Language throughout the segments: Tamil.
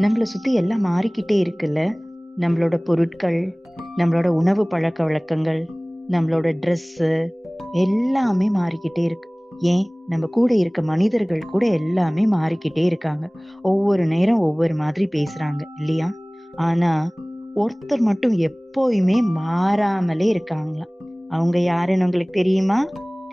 நம்மளை சுற்றி எல்லாம் மாறிக்கிட்டே இருக்குல்ல? நம்மளோட பொருட்கள் நம்மளோட உணவு பழக்க வழக்கங்கள் நம்மளோட ட்ரெஸ்ஸு எல்லாமே மாறிக்கிட்டே இருக்கு. ஏன்? நம்ம கூட இருக்க மனிதர்கள் கூட எல்லாமே மாறிக்கிட்டே இருக்காங்க. ஒவ்வொரு நேரம் ஒவ்வொரு மாதிரி பேசுறாங்க இல்லையா? ஆனா ஒருத்தர் மட்டும் எப்போயுமே மாறாமலே இருக்காங்களாம் அவங்க யாருன்னு உங்களுக்கு தெரியுமா?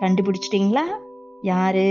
கண்டுபிடிச்சிட்டீங்களா? யாரு?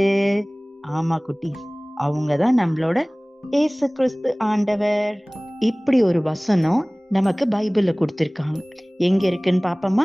ஆமா அவங்க அவங்கதான் நம்மளோட ஏசு கிறிஸ்து ஆண்டவர். இப்படி ஒரு வசனம் நமக்கு பைபிள்ல கொடுத்திருக்காங்க. எங்க இருக்குன்னு பாப்போமா?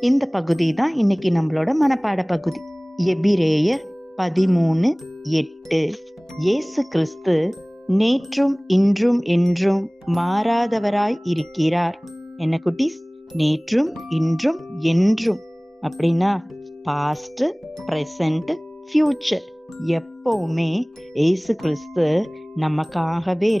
இந்த பகுதி தான் இன்னைக்கு நம்மளோட மனப்பாட பகுதி. எபிரேயர் பதிமூணு எட்டு. இயேசு கிறிஸ்து நேற்றும் இன்றும் என்றும் மாறாதவராய் இருக்கிறார். என்ன குட்டீஸ்? நேற்றும் இன்றும் என்றும். அப்படின்னா பாஸ்ட் பிரசன்ட் ஃபியூச்சர். எப்பவுமே ஏசு கிறிஸ்து நமக்காகவே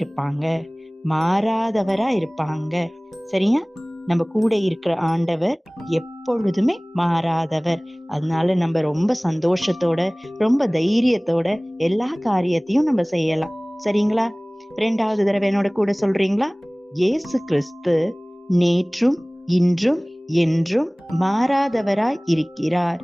இருப்பாங்க. மாறாதவரா இருப்பாங்க. சரியா? நம்ம கூட இருக்கிற ஆண்டவர் எப்பொழுதுமே மாறாதவர். அதனால நம்ம ரொம்ப சந்தோஷத்தோட ரொம்ப தைரியத்தோட எல்லா காரியத்தையும் நம்ம செய்யலாம். சரிங்களா? ரெண்டாவது தடவை என்னோட கூட சொல்றீங்களா? இயேசு கிறிஸ்து நேற்றும் இன்றும் என்றும் மாறாதவராய் இருக்கிறார்.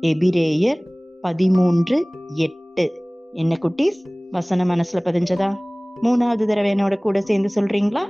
எபிரேயர் பதிமூன்று எட்டு. என்ன குட்டீஸ்? வசனம் மனசுல பதிஞ்சதா? மூணாவது தடவை என்னோட கூட சேர்ந்து சொல்றீங்களா?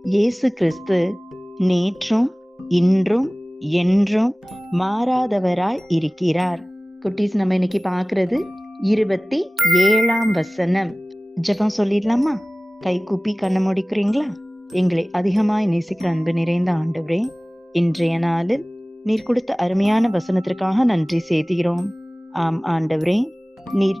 இயேசு கிறிஸ்து நேற்றும் இன்றும் என்றும் மாறாதவராய் இருக்கிறார். குட்டீஸ் நம்ம இன்னைக்கு பாக்குறது இருபத்தி ஏழாம் வசனம். ஜபம் சொல்லிடலாமா? கை கூப்பி கண்ணை முடிக்கிறீங்களா? எங்களை அதிகமாய் நேசிக்கிற அன்பு நிறைந்த ஆண்டவரே இன்றைய நாளில் நீர் கொடுத்த அருமையான வசனத்திற்காக நன்றி செய்கிறோம் ஆம் ஆண்டவரே நீர்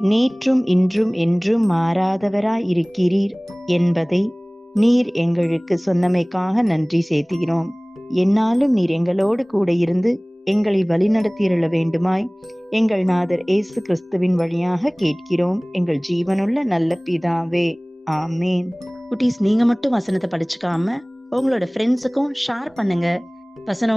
நேற்றும் இன்றும் என்றும் மாறாதவராய் இருக்கிறீர் என்பதை நீர் எங்களுக்கு சொன்னமைக்காக நன்றி செய்கிறோம் என்னாலும் நீர் எங்களோடு கூட இருந்து எங்களை வழிநடத்தியிருள வேண்டுமாய் எங்கள் நாதர் இயேசு கிறிஸ்துவின் வழியாக கேட்கிறோம். எங்கள் ஜீவனுள்ள நல்ல பிதாவே ஆமேன். குட்டீஸ் நீங்க மட்டும் வசனத்தை படிச்சுக்காம உங்களோட ஃப்ரெண்ட்ஸுக்கும் ஷேர் பண்ணுங்க. வசனம்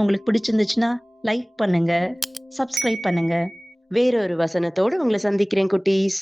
உங்களுக்கு பிடிச்சிருந்துச்சுன்னா லைக் பண்ணுங்க சப்ஸ்கிரைப் பண்ணுங்க. வேறொரு வசனத்தோடு உங்களை சந்திக்கிறேன் குட்டீஸ்.